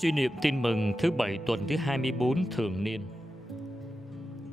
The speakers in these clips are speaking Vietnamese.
Suy niệm tin mừng thứ bảy tuần thứ 24 thường niên.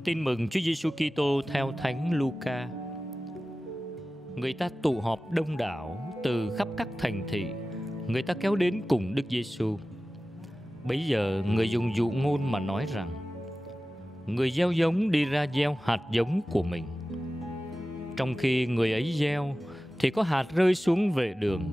Tin mừng Chúa Giêsu Kitô theo Thánh Luca. Người ta tụ họp đông đảo từ khắp các thành thị, người ta kéo đến cùng Đức Giêsu. Bấy giờ người dùng dụ ngôn mà nói rằng: Người gieo giống đi ra gieo hạt giống của mình. Trong khi người ấy gieo thì có hạt rơi xuống vệ đường,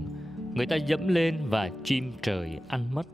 người ta dẫm lên và chim trời ăn mất.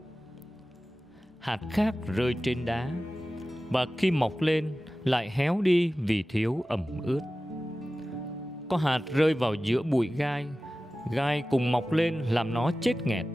Hạt khác rơi trên đá và khi mọc lên lại héo đi vì thiếu ẩm ướt. Có hạt rơi vào giữa bụi gai gai cùng mọc lên làm nó chết nghẹt.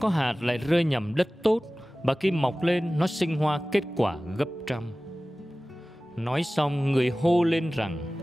Có hạt lại rơi nhầm đất tốt và khi mọc lên nó sinh hoa kết quả gấp trăm. Nói xong người hô lên rằng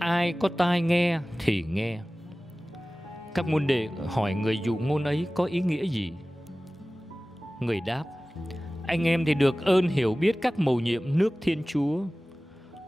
ai có tai nghe thì nghe. Các môn đệ hỏi người dụ ngôn ấy có ý nghĩa gì? Người đáp, Anh em thì được ơn hiểu biết các mầu nhiệm nước Thiên Chúa.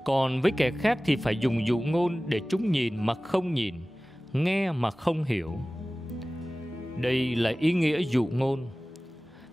Còn với kẻ khác thì phải dùng dụ ngôn để chúng nhìn mà không nhìn, Nghe mà không hiểu. Đây là ý nghĩa dụ ngôn.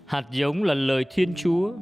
Hạt giống là lời Thiên Chúa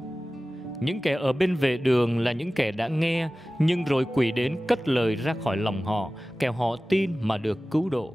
những kẻ ở bên vệ đường là những kẻ đã nghe, nhưng rồi quỷ đến cất lời ra khỏi lòng họ, kẻo họ tin mà được cứu độ.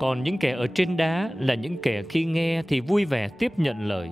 Còn những kẻ ở trên đá là những kẻ khi nghe thì vui vẻ tiếp nhận lời,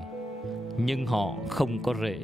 nhưng họ không có rễ.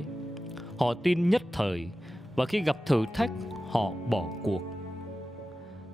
Họ tin nhất thời, và khi gặp thử thách, họ bỏ cuộc.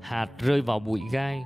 Hạt rơi vào bụi gai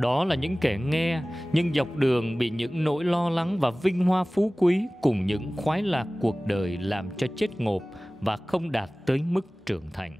đó là những kẻ nghe, nhưng dọc đường bị những nỗi lo lắng và vinh hoa phú quý cùng những khoái lạc cuộc đời làm cho chết ngộp và không đạt tới mức trưởng thành.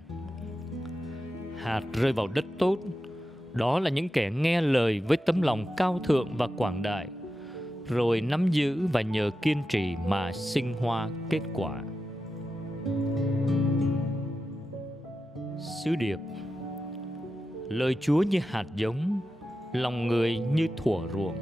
Hạt rơi vào đất tốt. Đó là những kẻ nghe lời với tấm lòng cao thượng và quảng đại. Rồi nắm giữ và nhờ kiên trì mà sinh hoa kết quả. Sứ điệp. Lời chúa như hạt giống lòng người như thủa ruộng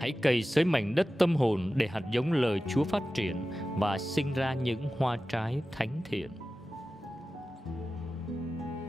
hãy cày xới mảnh đất tâm hồn để hạt giống lời chúa phát triển và sinh ra những hoa trái thánh thiện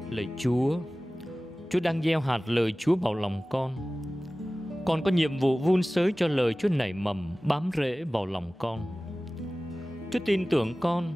lời chúa Chúa đang gieo hạt lời Chúa vào lòng con. Con có nhiệm vụ vun sới cho lời Chúa nảy mầm, bám rễ vào lòng con. Chúa tin tưởng con,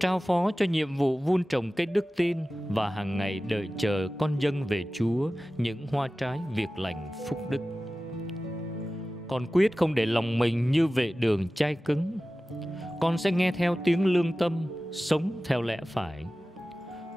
trao phó cho nhiệm vụ vun trồng cây đức tin và hàng ngày đợi chờ con dân về Chúa những hoa trái việc lành phúc đức. Con quyết không để lòng mình như vệ đường chai cứng. Con sẽ nghe theo tiếng lương tâm, sống theo lẽ phải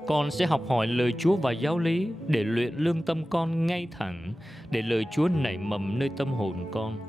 con sẽ học hỏi lời Chúa và giáo lý để luyện lương tâm con ngay thẳng, để lời Chúa nảy mầm nơi tâm hồn con.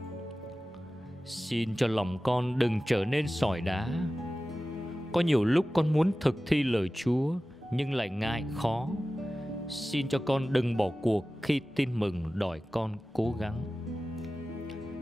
Xin cho lòng con đừng trở nên sỏi đá. Có nhiều lúc con muốn thực thi lời Chúa nhưng lại ngại khó. Xin cho con đừng bỏ cuộc khi tin mừng đòi con cố gắng.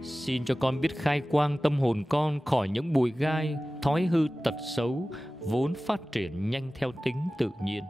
Xin cho con biết khai quang tâm hồn con khỏi những bụi gai, thói hư tật xấu vốn phát triển nhanh theo tính tự nhiên.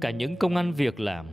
Cả những công ăn việc làm,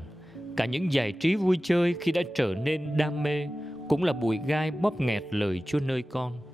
cả những giải trí vui chơi khi đã trở nên đam mê cũng là bụi gai bóp nghẹt lời Chúa nơi con.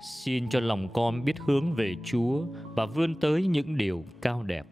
Xin cho lòng con biết hướng về Chúa và vươn tới những điều cao đẹp.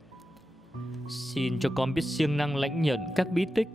Xin cho con biết siêng năng lãnh nhận các bí tích,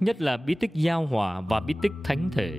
nhất là bí tích giao hòa và bí tích thánh thể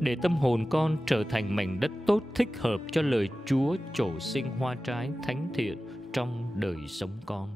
để tâm hồn con trở thành mảnh đất tốt thích hợp cho lời Chúa trổ sinh hoa trái thánh thiện trong đời sống con.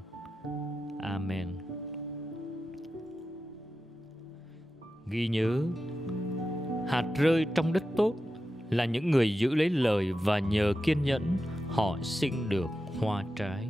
Amen. Ghi nhớ, hạt rơi trong đất tốt là những người giữ lấy lời và nhờ kiên nhẫn, họ sinh được hoa trái.